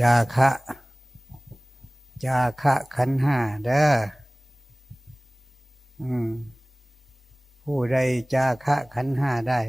จาคะจาคะขันห้าเด้อผู้ใดจาคะขันห้าได้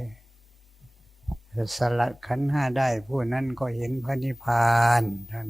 สลัดขันห้าได้ ผู้นั้นก็เห็นพระนิพพานท่าน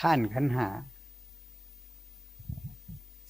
ท่านขันห้า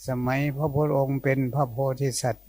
สมัยพระพุทธองค์เป็นพระโพธิสัตว์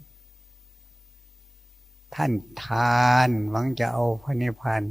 ท่านทานหวังจะเอาพระนิพพาน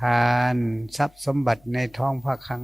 ทานทรัพย์สมบัติในท้องพระคลัง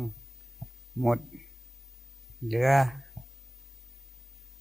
หมด เหลือ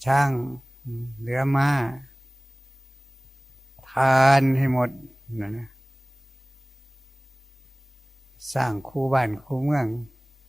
ช่าง เหลือมาทานให้หมดนะนะสร้างคูบ้านคูเมือง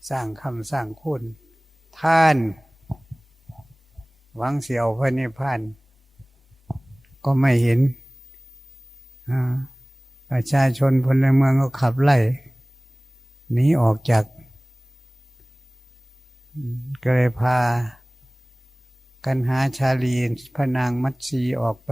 สร้างคำสร้างคุณท่าน หวังเสียวพระนิพพานก็ไม่เห็นอ่า ประชาชนพลเมืองก็ขับไล่หนีออกจาก ก็เลยพา กันหาชาลีพระนางมัตสีออกไป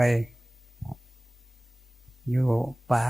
อยู่ป่า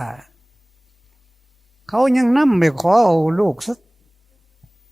เขายังนั่มไปขอเอาลูกสัก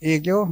อีกอยู่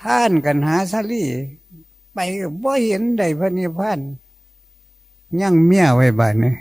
ท่านกันหาชาลีไปบ่เห็นได้พระนิพพานยังเมียไว้บ้านนี่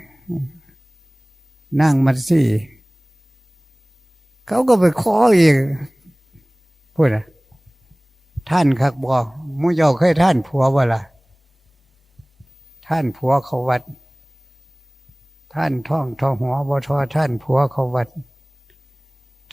นั่งมัดสี่เขาก็ไปขออีกพูดอะท่านคักบอกมุยเอาเคยท่านผัวบ่ล่ะ ท่านผัวเขาวัด ท่านท่องท่องหัวบทอท่านผัวเขาวัด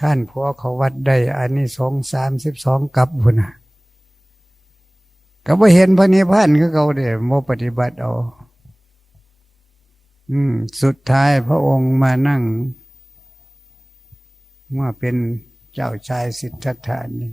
ท่านผัวเขาวัดได้อันนี้สองสามสิบสองกับพุ่นนะก็ไปเห็นพระนิพพานก็เขาเดี๋ยวโมปฏิบัติเอา อืม สุดท้ายพระองค์มานั่ง เมื่อเป็นเจ้าชายสิทธัตถานี่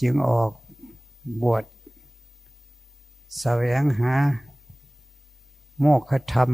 จึงออกบวชแสวงหา โมกขธรรม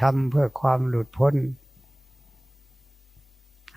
ทำเพื่อความหลุดพ้น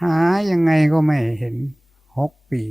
หายังไงก็ไม่เห็นหกปี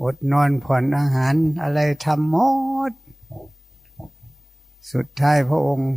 อดนอนผ่อนอาหารอะไรทำหมด สุดท้ายพระองค์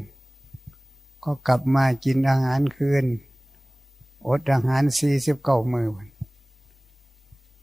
ก็กลับมากินอาหารคืน อดอาหารสี่สิบเก้ามือ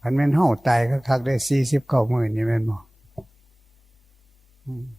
พันเป็นเห่าตายคักๆได้สี่สิบเก้ามือนี่แม่นบอก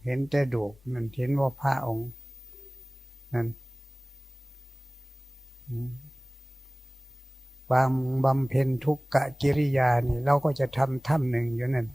เห็นแต่ดูกนั่นเห็นว่าพระองค์นั่นบางบำเพ็ญทุกกะกิริยานี่เราก็จะทำถ้ำหนึ่งอยู่นั่น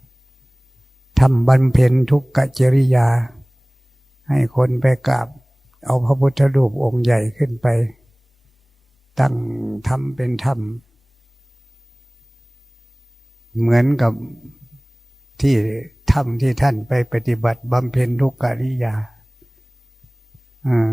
ทำบำเพ็ญทุกกะกิริยา ให้คนไปกราบ เอาพระพุทธรูปองค์ใหญ่ขึ้นไป ตั้งทำเป็นถ้ำเหมือนกับที่ถ้ำที่ท่านไปปฏิบัติบำเพ็ญทุกกริยาอ่า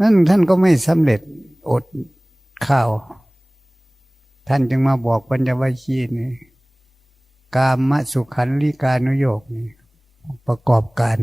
นั่นท่านก็ไม่สำเร็จอดข้าว ท่านจึงมาบอกปัญญวัชีนี่กามสุขันลิกานุโยกนี่ประกอบการ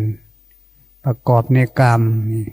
ประกอบในกามนี่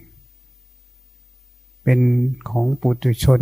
เป็นของปุถุชน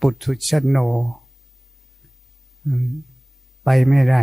ปุถุชนโน ไปไม่ได้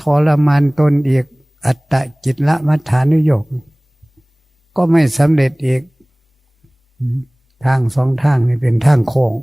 ทรมานตนอีก อัตตะจิตละมัฐานุโยก ก็ไม่สำเร็จอีก ทางสองทางนี่เป็นทางโค้ง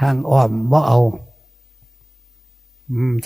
ทางอ้อมบ่เอา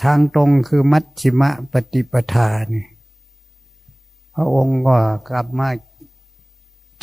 ทางตรงคือมัชชิมะปฏิปทานี่ ระองค์ก็กลับมา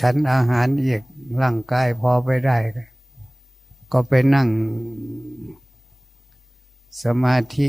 ฉันอาหารอีกร่างกายพอไปได้ ก็ไปนั่งสมาธิ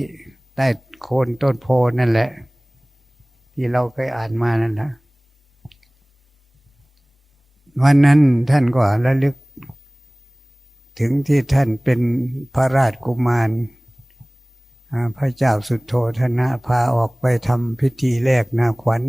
ใต้โคนต้นโพนั่นแหละ ที่เราเคยอ่านมานั่นแหละวันนั้นท่านก็ระลึก ถึงที่ท่านเป็นพระราชกุมาร พระเจ้าสุดโทธนะพาออกไปทำพิธีแรกนาขวัญ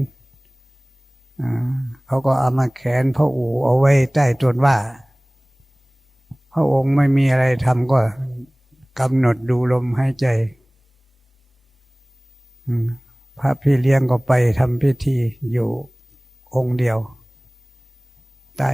เขาก็เอามาแขนพระอู่เอาไว้ใต้ต้นว่า พระองค์ไม่มีอะไรทำก็กำหนดดูลมหายใจพระพี่เลี้ยงก็ไปทำพิธีอยู่องค์เดียวใต้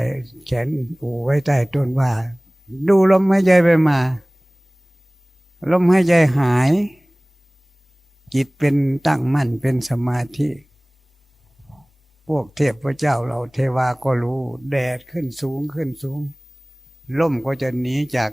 แขนอูไว้ใต้ต้นว่า ดูลมหายใจไปมา ลมหายใจหาย จิตเป็นตั้งมั่นเป็นสมาธิ พวกเทพเจ้าเราเทวาก็รู้ แดดขึ้นสูงขึ้นสูง ล่มก็จะหนีจาก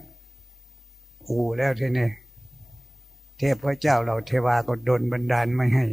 อู่แล้วทีนี้เทพพระเจ้าเราเทวาก็ดนบันดาลไม่ให้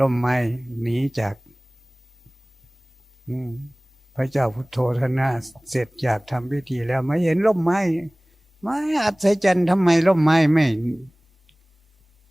ล่มไม้หนีจากพระเจ้าพุทโธทนาเสร็จจากทำพิธีแล้วไม่เห็นล่มไม้ไม้อัศจรรย์ทำไมล่มไม้ไม่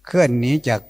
เคลื่อนหนีจาก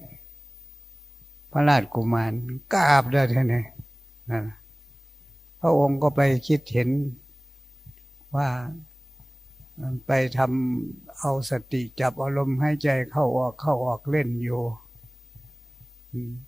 พระราชกุมารกราบได้ท่านนี่นั่นพระองค์ก็ไปคิดเห็นว่าไปทำเอาสติจับอารมณ์ให้ใจเข้าออกเข้าออกเล่นอยู่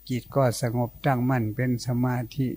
จิตก็สงบตั้งมั่นเป็นสมาธิ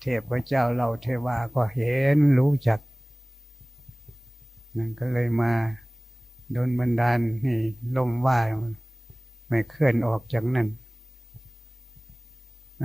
เทพเจ้าเราเทวาก็เห็นรู้จัก นั่นก็เลยมาโดนบันดาลให้ลมว่าไม่เคลื่อนออกจากนั้น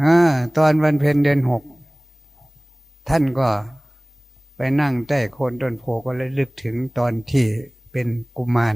อตอนวันเพ็ญเดือนหก ท่านก็ไปนั่งใต้โคนต้นโพก็เลยลึกถึงตอนที่เป็นกุมาร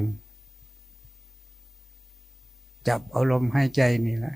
จับอารมณ์ให้ใจนี่แหละ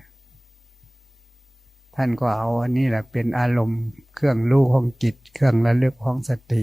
ท่านก็เอาอันนี้แหละเป็นอารมณ์เครื่องรู้ของจิต เครื่องระลึกของสติ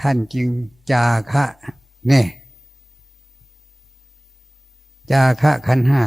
ท่านจึงจาคะเนี่ยจาคะขันห้า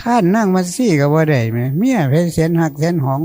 ท่านนั่งมาซี่กับว่าได้ไหมเมียเพเสียนหักเสียนหอง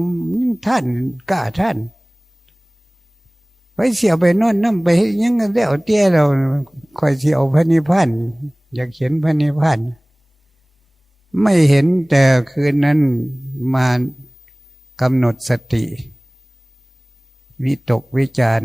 ท่านกล้าท่าน ไปเสียไปนอนน้ำไปยังเลี้ยวเตี้ยเราคอยเสียวพระนิพพานอยากเห็นพระนิพพานไม่เห็นแต่คืนนั้นมากำหนดสติ วิตกวิจาร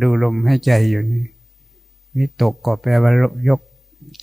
ดูลมให้ใจอยู่นี่วิตกก็แปลว่ายก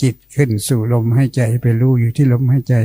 จิตขึ้นสู่ลมให้ใจไปรู้อยู่ที่ลมให้ใจ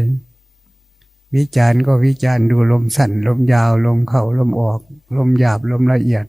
วิจารณ์ก็วิจารณ์ดูลมสั่น ลมยาว ลมเข้าลมออก ลมหยาบลมละเอียด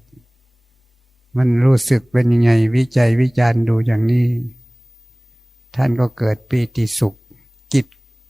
มันรู้สึกเป็นยังไง วิจัยวิจารณ์ดูอย่างนี้ ท่านก็เกิดปีติสุข จิต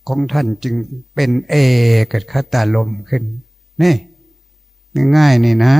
ของท่านจึงเป็นเอเกิดคตาลมขึ้น นี่ง่ายๆนี่นะ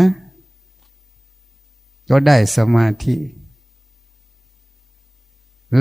ก็ได้สมาธิ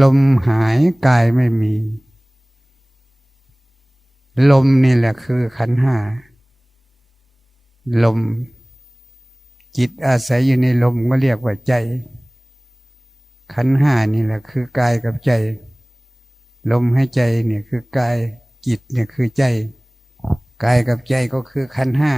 ลมหายกายไม่มี ลมนี่แหละคือขันห้าลม จิตอาศัยอยู่ในลมก็เรียกว่าใจ ขันห้านี่แหละคือกายกับใจ ลมให้ใจเนี่ยคือกายจิตเนี่ยคือใจ กายกับใจก็คือขันห้า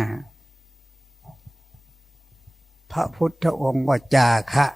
พระพุทธองค์ว่าจาคะ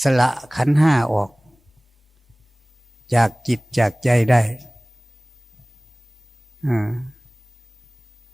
สละขันห้าออก จากจิตจากใจได้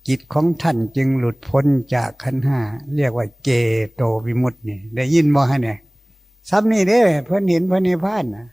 จิตของท่านจึงหลุดพ้นจากขันห้าเรียกว่าเจโตวิมุตตินี่ได้ยินบ่ฮะเนี่ยซ้ำนี่เด้เพื่อนเห็นพระนิพพานนะ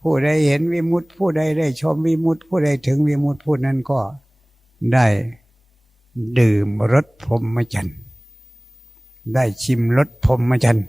ผู้ใดเห็นวิมุตติผู้ใดได้ชมวิมุตติผู้ใดถึงวิมุตติผู้นั้นก็ได้ดื่มรสพรหมจรรย์ได้ชิมรสพรหมจรรย์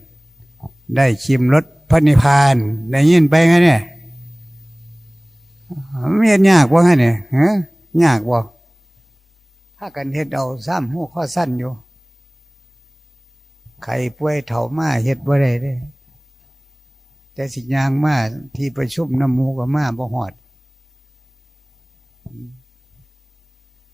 ได้ชิมรสพระนิพพานได้ยินไปไงเนี่ยไม่ยากว่าไงเนี่ยฮะยากว่าถ้ากันเฮ็ดเอาซ้ำหัวข้อสั้นอยู่ใครป่วยเถามาเฮ็ดบ่ได้ได้แต่สิยางมาที่ประชุมน้ำมูกับมาบ่หอด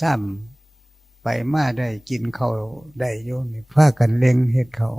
ซ้ำไปมาได้กินเขาได้โยนี่พากันเล็งเฮ็ดเขา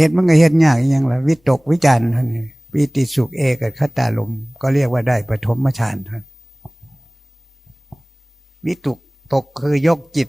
เหตุมันก็เหตุยากอย่างละวิตกวิจารณ์ท่านนี่วิติสุขเอกับคตาลมก็เรียกว่าได้ปฐมฌานท่านวิตกตกคือยกจิต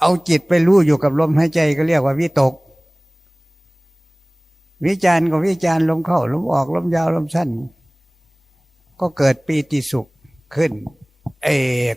เอาจิตไปรู้อยู่กับลมหายใจก็เรียกว่าวิตก วิจารณ์ก็วิจารณ์ลมเข้าลมออกลมยาวลมสั้น ก็เกิดปีติสุขขึ้น เอ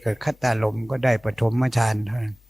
กับคตาลมก็ได้ปฐมฌานท่าน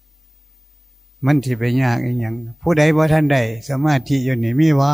มันที่ไปยากอีกอย่างผู้ใดว่ท่านใดสมาธิอยู่นี่มีวะ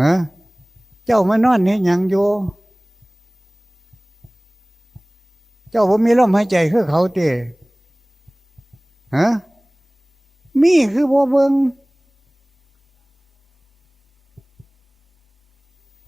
ฮะเจ้ามานอนนี่ยังอยู่เจ้าผมมีลมหายใจคือเขาเตะฮะมีคือบ่เบิง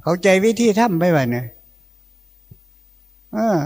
เข้าใจวิธีทำไปบ้าเนี่ยเออ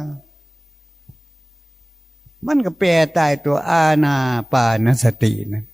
มันก็แปลตายตัวอาณาปานสตินะ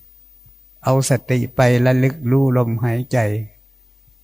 เอาสติไประลึกรู้ลมหายใจ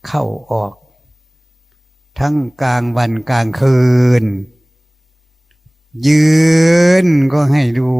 เข้าออก ทั้งกลางวันกลางคืน ยืนก็ให้ดู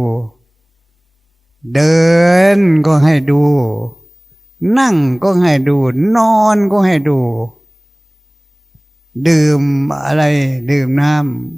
เดินก็ให้ดู นั่งก็ให้ดู นอนก็ให้ดู ดื่มอะไร ดื่มน้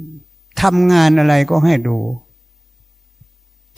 ำทำงานอะไรก็ให้ดู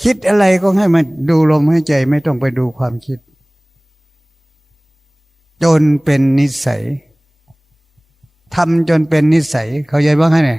คิดอะไรก็ให้มาดูลมหายใจไม่ต้องไปดูความคิด จนเป็นนิสัยทำจนเป็นนิสัย เขาใจบ้างไง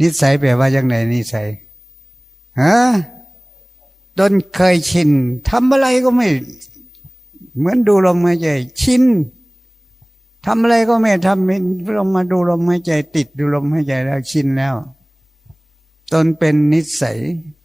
นิสัยแปลว่าอย่างไหนนิสัยฮะจนเคยชินทำอะไรก็ไม่ เหมือนดูลมหายใจ ชินทำอะไรก็ไม่ทำลงมาดูลมหายใจ ติดดูลมหายใจแล้วชินแล้ว ตนเป็นนิสัย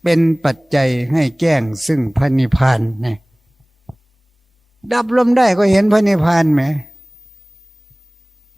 เป็นปัจจัยให้แก้งซึ่งพระนิพพานเนี่ยดับลมได้ก็เห็นพระนิพพานไหม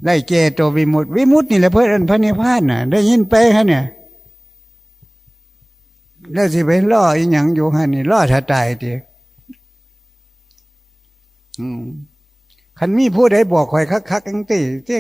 ได้เจโตวิมุตติวิมุตตินี่แหละเพื่อนพระนิพพานน่ะ ได้ยินไปฮะเนี่ยแล้วสิไปล่ออีหยังอยู่ฮะนี่ล่อถ้าตายทีขันมีผู้ใดบอกคอยคักคักกังตีที่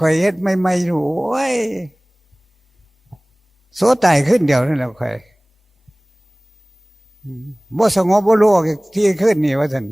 คอยเฮ็ดไม่ไม่รู้โอ้ย โสตายขึ้นเดียวนั่นแหละใครบ่สงบบ่โลกที่ขึ้นนี่ว่าท่าน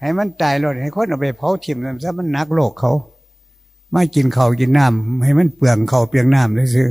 ให้มันตายรถให้คนเอาไปเผาถิ่มซะมันนักโลกเขา ไม่กินเขากินน้ำให้มันเปลืองเขาเปลืองน้ำเลยซื้อ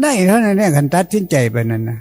ได้เท่านั้นเนี่ยขันตัดทิ้นใจไปนั่นนะ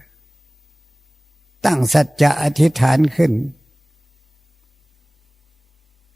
ตั้งสัจจะอธิษฐานขึ้น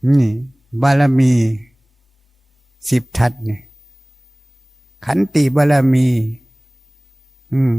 นี่ บารมีสิบทัศเนี่ย ขันติบารมี อืม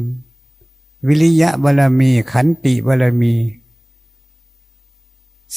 วิริยะบารมี ขันติบารมี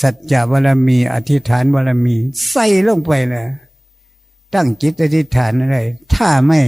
สัจจะบารมี อธิษฐานบารมี ใส่ลงไปเลยตั้งจิตอธิษฐานอะไร ถ้าไม่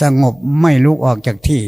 สงบไม่ลุกออกจากที่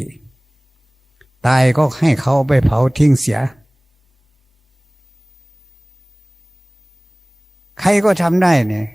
ตายก็ให้เขาไปเผาทิ้งเสีย ใครก็ทำได้เนี่ย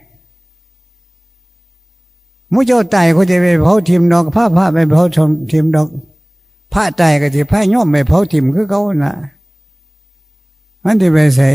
มุเจ้าตายก็จะไปเผาทิมดอกผ้าผ้าไปเผาทิมดอกผ้าตายก็จะผ้าย่อมไปเผาทิมคือเขาน่ะ มันจะไปใส่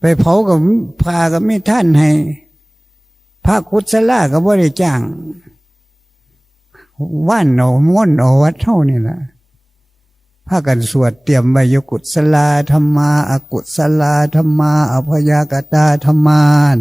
ไปเผากับพากับไม่ท่านให้พระกุศลาก็บ่ได้จ้างว่านเอม้วนเอวัดเท่านี่แหละพากันสวดเตรียมใบยกุศลาธรรมาอากุศลาธรรมาอภยากตาธรรมาน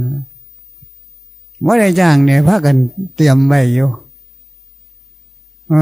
ว่าได้จ้างเนี่ยพากันเตรียมไว้อยู่อ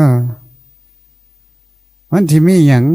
มันที่มีอย่าง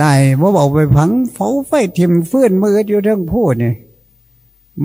ตายว่าบอกไปผังเฝ้าไฟทิมเฟื่อนมืออยู่ทั้งพูดเนี่ย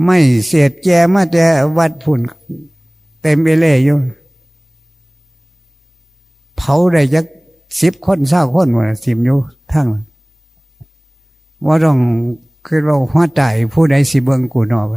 ไม่เสียดแกมาแต่วัดผุ่นเต็มเอเล่อยู่เผาได้ยักสิบคนเศร้าคนวะสิมอยู่ทั้งว่าต้องคือเราหัวใจผู้ใดสิเบิงกูนอไป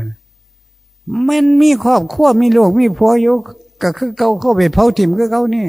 มันมีครอบครัวมีลูกมีผัวอยู่ก็คือเขาเข้าไปเผาถิ่มคือเขานี่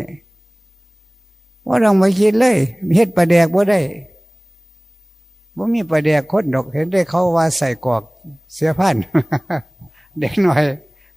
ว่าเราไม่คิดเลยเฮ็ดประแดกว่าได้ว่ามีประแดกคนดอก เห็นได้เขาว่าใส่กอกเสียพันเด็กหน่อย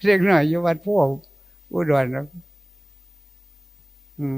เด็กหน่อยอยู่วัดพวกอุดรนะ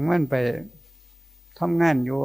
มันไปทำงานอยู่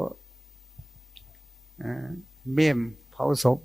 เบี้ยมเผาศพ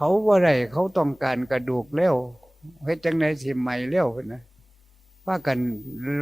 เขาว่าไรเขาต้องการกระดูกเลี้ยวเฮ้ยจังไดสิใหม่เลี้ยวนะว่ากัน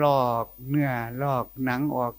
ลอกเนื้อลอกหนังออก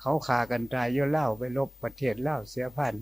เขาขากันตายเยอะเล่าไปลบประเทศเล่าเสียพัน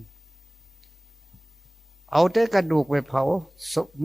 เอาแต่กระดูกไปเผา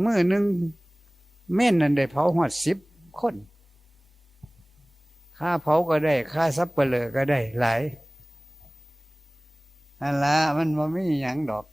มือหนึ่งเม่นนั่นได้เผาหอดสิบคนค่าเผาก็ได้ค่าซับเปลือก็ได้หลายอันละมันมาไม่มีอย่างดอก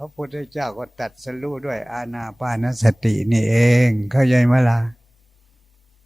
ระพุทธเจ้าก็ตัดสรู้ด้วยอาณาปานสตินี่เอง เข้าใจไหมล่ะ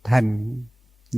ท่าน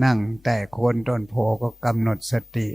นั่งแต่โคนต้นโพก็กำหนดสติ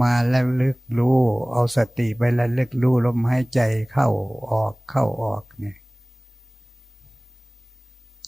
มาแล้วลึกรู้ เอาสติไปแล้วลึกรู้ลมหายใจเข้าออกเข้าออกเนี่ย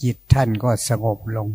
จิตท่านก็สงบลง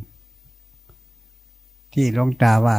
ที่ลงตาว่า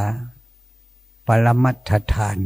ปรมัตถทาน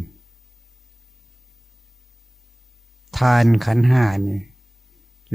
ทานขันห้านี่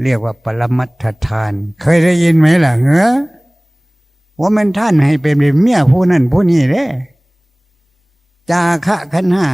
เรียกว่าปรมัตถทาน เคยได้ยินไหมล่ะเหรอว่ามันท่านให้เป็นเมียผู้นั้นผู้นี้เด้จาคะขันห้า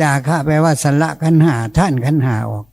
จาคะแปลว่าสละขันหาท่านขันหาออก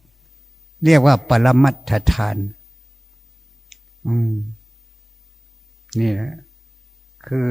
เรียกว่า ปรมัตถทาน อืม นี่แหละคือ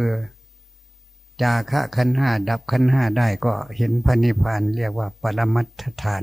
จาคะขันห้าดับขันห้าได้ก็เห็นพระนิพพานเรียกว่าปรมัตถทาน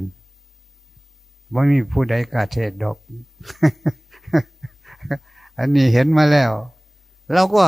ว่ามีผู้ใดกาเทศดอก อันนี้เห็นมาแล้ว เราก็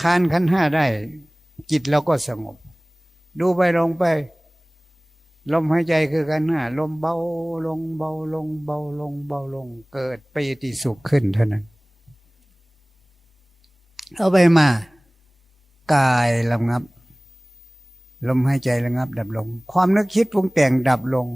ทานขันห้าได้ จิตเราก็สงบ ดูไปลงไป ลมหายใจคือกันห้าลมเบาลงเบาลงเบาลงเบาลง เกิดปีติสุขขึ้นเท่านั้น เอาไปมา กายระงับ ลมหายใจระงับ ดับลง ความนึกคิดปรุงแต่งดับลง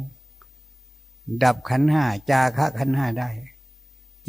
ดับขันห้าจาคะขันห้าได้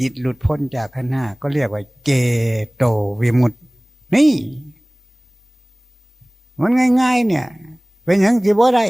จิตหลุดพ้นจากขันห้าก็เรียกว่า เจโตวิมุตติ นี่ มันง่าย ๆ เนี่ย เป็นอย่างที่ว่าได้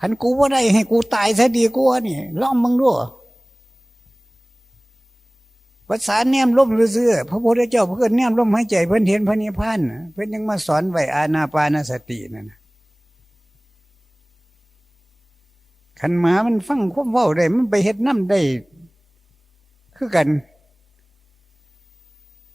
ขันกูว่าได้ให้กูตายซะดีกว่านี่ลองมึงด้วย ภาษาแนมลมเรื่อพระพุทธเจ้าเพื่อนแนมลมหายใจเพื่อนเห็นพระนิพพานเพื่อนยังมาสอนไว้อาณาปานสตินั่นขันหมามันฟังควบเว้าได้ มันไปเฮ็ดน้ำได้ คือกัน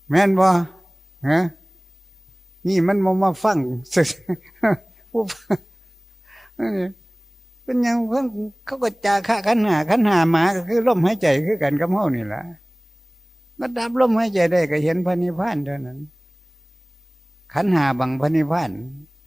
แม่นบ่ฮะนี่มันมามาฟังสุดผู้เป็นยังเพิ่งเขาก็จาค่าขันหาขันหาหมาก็คือลมหายใจคือกันกับเฮานี่แหละ มาดับลมหายใจได้ก็เห็นพระนิพพานเท่านั้น ขันหาบังพระนิพพาน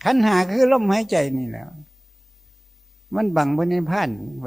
ขันหาคือลมหายใจนี่แหละมันบังพระนิพพานไป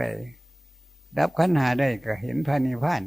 ดับขันหาได้ก็เห็นพระนิพพาน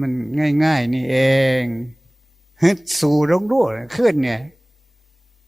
มันง่าย ๆ นี่เองฮึดสู่ลงด้วยขึ้นเนี่ย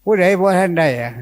ผู้ใดบ่ท่านได้อะ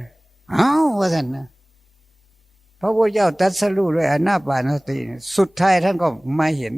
เอ้าว่าท่านนะพระพุทธเจ้าตัดสรู้ด้วยอนาปานสติ สุดท้ายท่านก็มาเห็น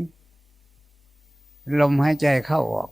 ลมหายใจเข้าออก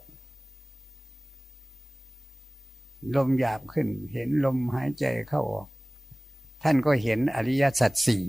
ลมหยาบขึ้น เห็นลมหายใจเข้าออก ท่านก็เห็นอริยสัจสี่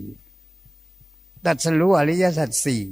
ตัดสรู้อริยสัจสี่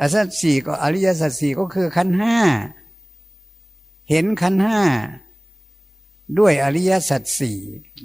อริยสัจสี่ก็อริยสัจสี่ก็คือขันห้าเห็นขันห้าด้วยอริยสัจสี่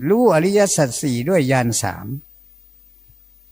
รู้อริยสัจสี่ด้วยญาณสาม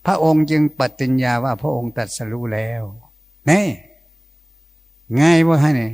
พระองค์จึงปฏิญญาว่าพระองค์ตัดสรู้แล้วนี่ ง่ายว่าให้เนี่ย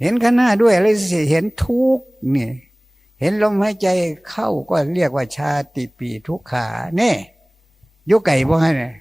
เห็นขันห้าด้วยอริยสัจสี่เห็นทุกเนี่ยเห็นลมหายใจเข้าก็เรียกว่าชาติปีทุกขาเน่ยุไก่บ่ให้เนี่ย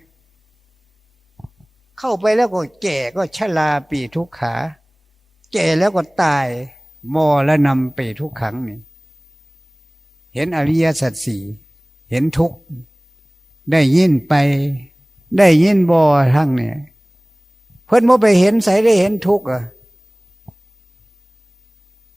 เข้าไปแล้วก็แก่ก็ชราปีทุกขา แก่แล้วก็ตายมอและนำปีทุกขังนี่เห็นอริยสัจสี่เห็นทุกได้ยินไป ได้ยินบอทั้งเนี่ย เพื่อนโมไปเห็นใสได้เห็นทุกอะ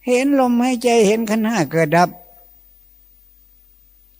เห็นลมหายใจเห็นขันห้าเกิดดับ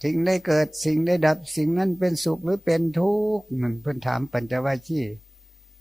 สิ่งได้เกิดสิ่งได้ดับ สิ่งนั้นเป็นสุขหรือเป็นทุกข์มันเพิ่นถามปัญจวัคคีย์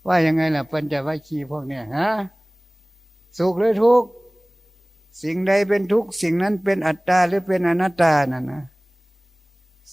ว่ายังไงล่ะปัญจวัคคีย์พวกเนี้ยฮะสุขหรือทุกข์สิ่งใดเป็นทุกข์สิ่งนั้นเป็นอัตตาหรือเป็นอนัตตานั่นนะ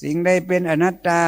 สิ่งใดเป็นอนัตตา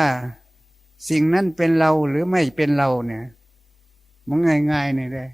สิ่งนั้นเป็นเราหรือไม่เป็นเราเนี่ย มันง่ายๆนี่เลย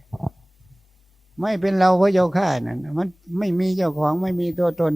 ไม่เป็นเราเพราะเจ้าข้านั่นมันไม่มีเจ้าของไม่มีตัวตน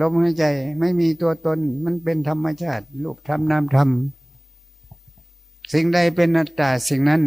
ลมหายใจไม่มีตัวตน มันเป็นธรรมชาติรูปธรรมนามธรรมสิ่งใดเป็นนัตตาสิ่งนั้น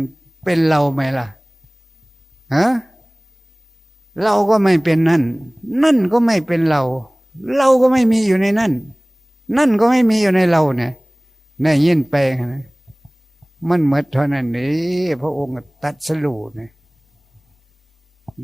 เป็นเราไหมล่ะฮะเราก็ไม่เป็นนั่น นั่นก็ไม่เป็นเรา เราก็ไม่มีอยู่ในนั่น นั่นก็ไม่มีอยู่ในเราเนี่ยในยินไปนะ มันเหมือนเท่านั้นนี้พระองค์ตัดสลูเนี่ย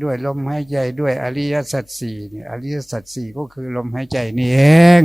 ด้วยลมหายใจด้วยอริยสัจสี่เนี่ยอริยสัจสี่ก็คือลมหายใจนี่เอง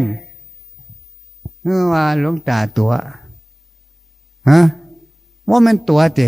เมื่อว่าลวงตาตัวฮะว่ามันตัวเต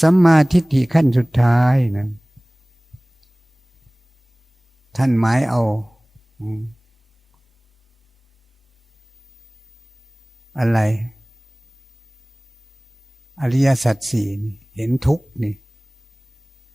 สัมมาทิฏฐิขั้นสุดท้ายนั้นท่านหมายเอา อะไร อริยสัจสี่เห็นทุกนี่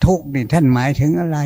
ทุกนี่ท่านหมายถึงอะไร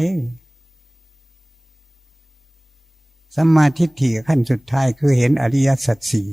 สัมมาทิฏฐิขั้นสุดท้ายคือเห็นอริยสัจสี่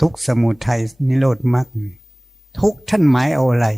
ทุกสมุทัยนิโรธมรรคทุกท่านหมายเอาอะไร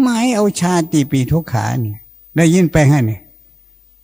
หมายเอาชาติปีทุกขาเนี่ยได้ยินไปฮะเนี่ย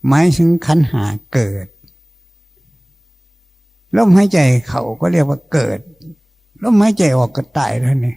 หมายถึงขันหาเกิด ลมหายใจเขาก็เรียกว่าเกิดลมหายใจออกก็ตายแล้วนี่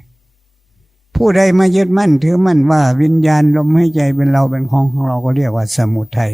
ผู้ใดมายึดมั่นถือมั่นว่าวิญญาณลมหายใจเป็นเราเป็นของของเราก็เรียกว่าสมุทัย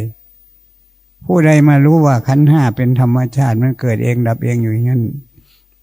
ผู้ใดมารู้ว่าขันห้าเป็นธรรมชาติมันเกิดเองดับเองอยู่อย่างนั้น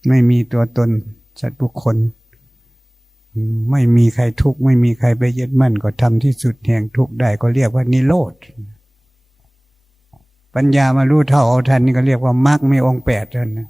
ไม่มีตัวตนสัตว์บุคคล ไม่มีใครทุกข์ไม่มีใครไปยึดมั่นก็ทำที่สุดแห่งทุกข์ได้ก็เรียกว่านิโรธ ปัญญามารู้เท่าเอาทันนี่ก็เรียกว่ามรรคมีองค์แปดท่านน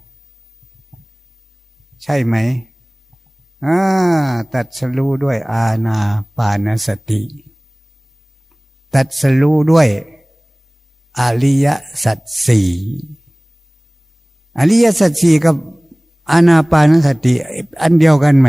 ใช่ไหมอ่าตัดสรู้ด้วยอาณาปานสติ ตัดสรู้ด้วยอริยสัจสี่อริยสัจสี่กับอาณาปานสติ อันเดียวกันไหม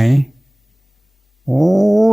โอ้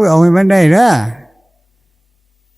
เอาให้มันได้ละ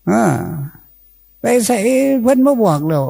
อ่าไปใส่เพิ่นมาบอกเรา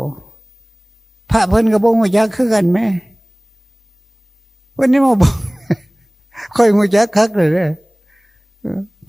พระเพิ่นกับพวกหัวยักษ์คือกันไหมวันนี้มาบอกค่อยหัวยักษ์คักเลยเลย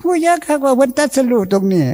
หัวยักษ์คักว่าเพิ่นตัดสรุตรงนี้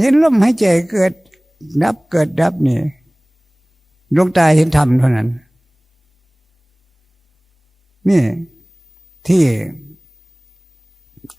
เห็นลมหายใจเกิดดับเกิดดับนี่ดวงตาเห็นธรรมเท่านั้น นี่ที่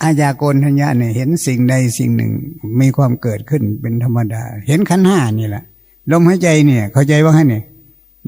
อาญาโกนทัญญาเนี่ยเห็นสิ่งใดสิ่งหนึ่งมีความเกิดขึ้นเป็นธรรมดา เห็นขันห้านี่แหละ ลมหายใจเนี่ย เข้าใจว่าไงเนี่ย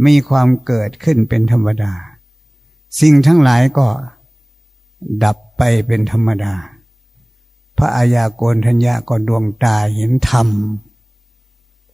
มีความเกิดขึ้นเป็นธรรมดา สิ่งทั้งหลายก็ดับไปเป็นธรรมดา พระอาญาโกนทัญญาก็ดวงตาเห็นธรรม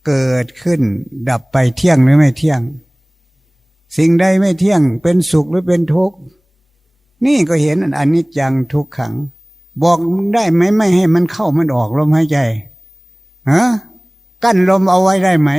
เกิดขึ้น ดับไปเที่ยงหรือไม่เที่ยง สิ่งใดไม่เที่ยง เป็นสุขหรือเป็นทุกข์นี่ก็เห็นอันนี้จังทุกขัง บอกได้ไหมไม่ให้มันเข้ามันออกลมหายใจฮะ กั้นลมเอาไว้ได้ไหม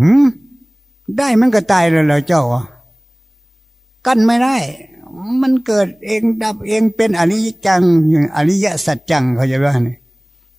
หืมได้มันก็ตายแล้วเหรอเจ้ากั้นไม่ได้ มันเกิดเองดับเองเป็นอริยจังอริยสัจจังเขาจะว่าไง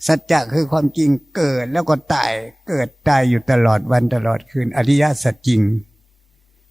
สัจจะคือความจริงเกิดแล้วก็ตาย เกิดตายอยู่ตลอดวันตลอดคืน อริยสัจจริง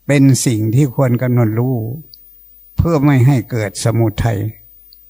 เป็นสิ่งที่ควรกำหนดรู้ เพื่อไม่ให้เกิดสมุทัย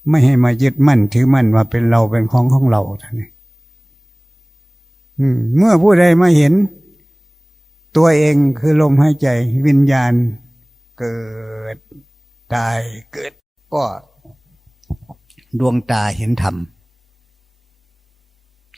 ไม่ให้มายึดมั่นถือมั่นว่าเป็นเราเป็นของของเราท่านนี้ เมื่อผู้ใดมาเห็น ตัวเองคือลมหายใจวิญญาณ เกิดตายเกิด ก็ดวงตาเห็นธรรม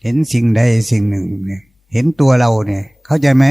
เห็นสิ่งใดสิ่งหนึ่งเนี่ย เห็นตัวเราเนี่ย เข้าใจไหม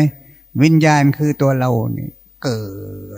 วิญญาณคือตัวเราเนี่ย เกิ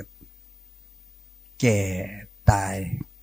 ด แก่ตาย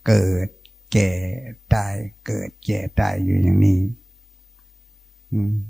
เกิด แก่ตาย เกิด แก่ตายอยู่อย่างนี้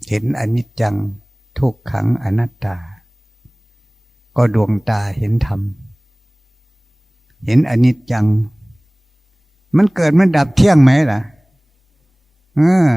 เห็นอนิจจังทุกขังอนัตตา ก็ดวงตาเห็นธรรม เห็นอนิจจัง มันเกิดมันดับเที่ยงไหมล่ะเออ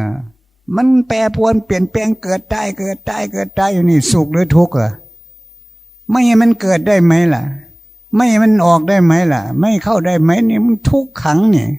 มันแปรปวนเปลี่ยนแปลงเกิดตายเกิดตายเกิดตายอยู่นี่สุขหรือทุกข์อะไม่ให้มันเกิดได้ไหมล่ะ ไม่ให้มันออกได้ไหมล่ะ ไม่เข้าได้ไหมนี่มันทุกขังเนี่ย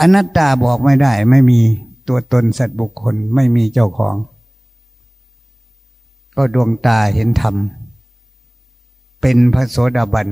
อนัตตาบอกไม่ได้ ไม่มี ตัวตนสัตว์บุคคลไม่มีเจ้าของ ก็ดวงตาเห็นธรรม เป็นพระโสดาบัน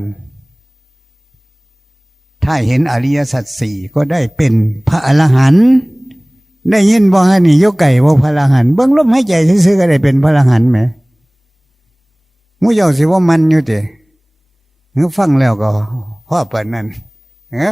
ถ้าเห็นอริยสัจสี่ก็ได้เป็นพระอรหันต์ได้ยินบอกให้นี่ยกไก่ว่าพระอรหันต์เบื้องลมให้ใจซื้อก็ได้เป็นพระอรหันต์ไหมมูเจ้าสิว่ามันอยู่เดีเงือฟังแล้วก็พ่อเปิดนั่นเฮ้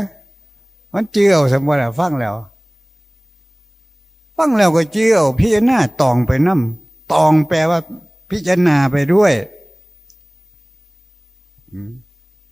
มันเจียวสมบัติฟังแล้ว ฟังแล้วก็เจียวพิจารณาตองไปน้ำตองแปลว่า พิจารณาไปด้วย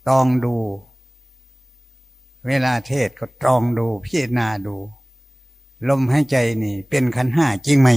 ตองดู เวลาเทศก็ตองดู พิจารณาดู ลมหายใจนี่ เป็นขันห้าจริงไหม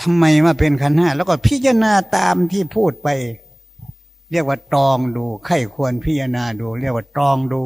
ทำไมมาเป็นขันห้าแล้วก็พิจารณาตามที่พูดไป เรียกว่าตองดูไข้ควรพิจารณาดู เรียกว่าตองดู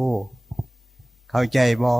เข้าใจบอ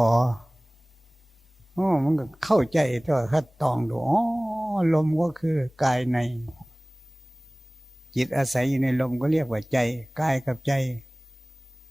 อ๋อมันก็เข้าใจตัวคัดตองดูอ๋อลมก็คือกายใน จิตอาศัยอยู่ในลมก็เรียกว่าใจกายกับใจ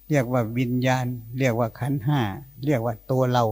เรียกว่าวิญญาณ เรียกว่าขันห้า เรียกว่าตัวเรา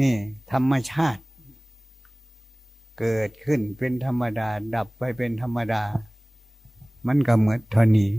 นี่ ธรรมชาติ เกิดขึ้นเป็นธรรมดา ดับไปเป็นธรรมดา มันก็เหมือนเท่านี้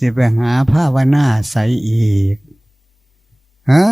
จะไปหาภาวนาใสอีกฮะ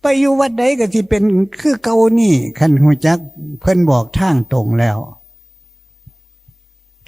ไปอยู่วัดใดก็ที่เป็นคือเก่านี่ขันหัวจัก เพิ่นบอกทางตรงแล้ว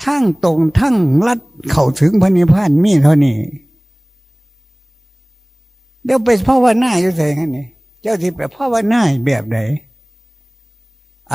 ทางตรงทั้งลัดเข้าถึงพระนิพพานมีเท่านี้ เดี๋ยวไปภาวนาอยู่ใส่กันนี่เจ้าที่ไปภาวนาแบบไหน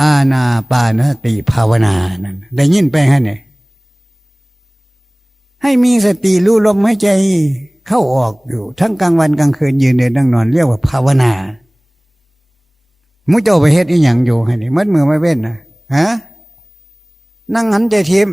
อาณาปานสติภาวนานั่นได้ยินไปฮะเนี่ย ให้มีสติรู้ลมหายใจเข้าออกอยู่ ทั้งกลางวันกลางคืนยืนเดินนั่งนอนเรียกว่าภาวนามุเจ้าไปเฮ็ดอีหยังอยู่ให้นี่มัดมือไม่เว้นนะฮะนั่งหันใจทิม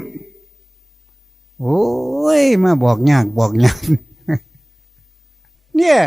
โอ้ย มาบอกยากบอกยากเนี่ย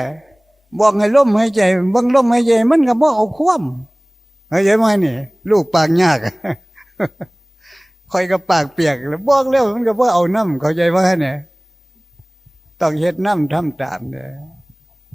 บอกให้ลมหายใจบางลมหายใจ มันก็บอกเอาคว่ำเข้าใจไหมนี่ ลูกปากยาก คอยกับปากเปียกแล้วบอกแล้วมันก็ว่าเอาน้ำเข้าใจว่าเนี่ยต้องเฮ็ดน้ำทำตามเนี่ย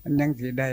มันยังสิได้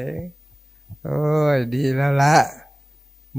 โอ้ยดีแล้วละ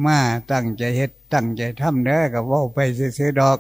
มาตั้งใจเฮ็ดตั้งใจทำเด้อกับว่าไปซื้อดอก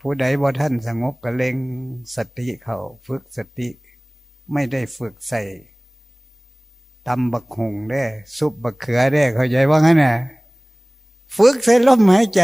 ผู้ใดบ่ท่านสงบก็เลงสติเขาฝึกสติ ไม่ได้ฝึกใส่ตำบักหงได้ซุปบักเขือได้เข้าใจว่างั้นน่ะ ฝึกใส่ลมหายใจ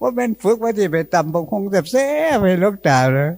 ว่าเป็นฝึกว่าที่ไปตำบงคงแซ่บไปลูกตาเลย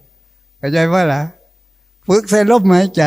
เข้าใจว่าล่ะ ฝึกใส่ลมหายใจ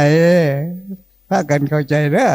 ถ้ากันเข้าใจเด้อ